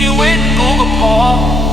ชีวิตกูก็พอ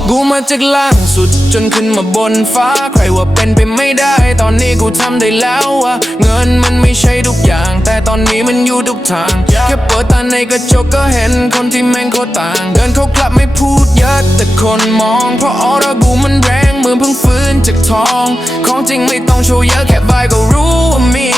กูมาจากล่างสุดจนขึ้นมาบนฟ้า ใครว่าเป็นไปไม่ได้ ตอนนี้กูทำได้แล้วอะเงินมันไม่ใช่ทุกอย่าง แต่ตอนนี้มันอยู่ทุกทางแค่เปิดตาในกระจกก็เห็นคนที่แม่งโคตรต่าง เดินเขากลับไม่พูดเยอะแต่คนมอง เพราะออร่ากูมันแรงเหมือนเพิ่งฟื้นจากท้อง ของจริงไม่ต้องโชว์เยอะแค่บายก็รู้ว่ามี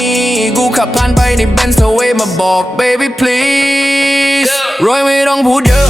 กูขับผ่านไปในเบนซ์เวมาบอก baby please รวยไม่ต้องพูดเยอะ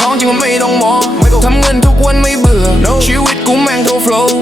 ของจริงมันไม่ต้องมองทำเงินทุกวันไม่เบื่อ ชีวิตกูแม่งโทโฟล์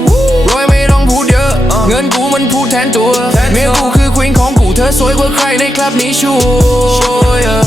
รวยไม่ต้องพูดเยอะ เงินกูมันพูดแทนตัว เมียกูคือควีนของกูเธอสวยกว่าใครในคลับนี้ชัวร์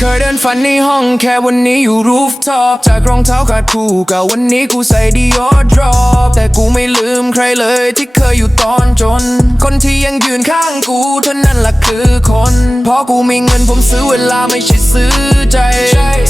เคยเดินฝันในห้องแค่วันนี้อยู่รูฟท็อปจากรองเท้าขาดคู่ก่าวันนี้กูใส่ดีออดรอปแต่กูไม่ลืมใครเลยที่เคยอยู่ตอนจน คนที่ยังยืนข้างกูเท่านั้นล่ะคือคน เพราะกูมีเงินผมซื้อเวลาไม่ใช่ซื้อใจ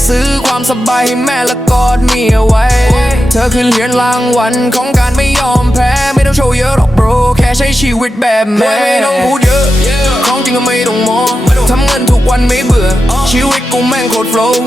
ซื้อความสบายให้แม่และกอดเมียไว้ เธอคือเหรียญรางวัลของการไม่ยอมแพ้ไม่ต้องโชว์เยอะหรอก ใช้ชีวิตแบบแม่ไม่ต้องพูดเยอะ ของจริงก็ไม่ต้องมองทำเงินทุกวันไม่เบื่อ ชีวิตกูแม่งโคตรโฟล์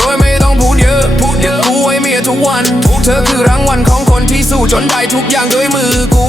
รวยไม่ต้องพูดเยอะพูดเยอะกูไว้เมียทุกวัน เธอคือรางวัลของคนที่สู้จนได้ทุกอย่างด้วยมือกู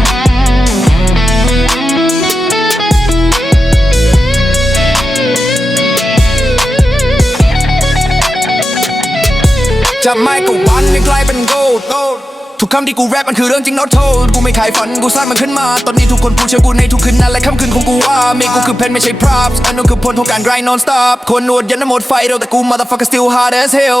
จับไม้กูวันให้กลายเป็นโกลด์ทุกคำที่กูแรปมันคือเรื่องจริง not told กูไม่ขายฝันกูสร้างมันขึ้นมา ตอนนี้ทุกคนพูดเชื่อกูในทุกคืนนั้นและค่ำคืนของกูว่าเมฆกูคือเพนไม่ใช่ props อันนั้นคือผลของการ grind non stop คนนวดยันน้ำหมดไฟเร็วแต่กู motherfucker still hard as hell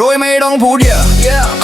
รวยไม่ต้องพูดเยอะ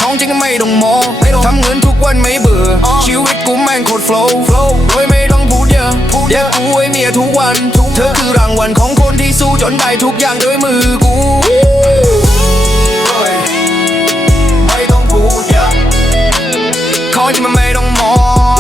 ของจริงไม่ต้องมองทำเงินทุกวันไม่เบื่อชีวิตกูแม่งโคตร flow รวยไม่ต้องพูดเยอะเดี๋ยวกูไว้เมียทุกวัน เธอคือรางวัลของคนที่สู้จนได้ทุกอย่างด้วยมือกู ยที่มันไม่ต้องมอง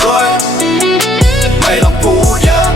เลยไม่ต้องพูดเยอะ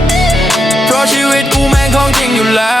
เพราะชีวิตกูแม่งของจริงอยู่แล้ว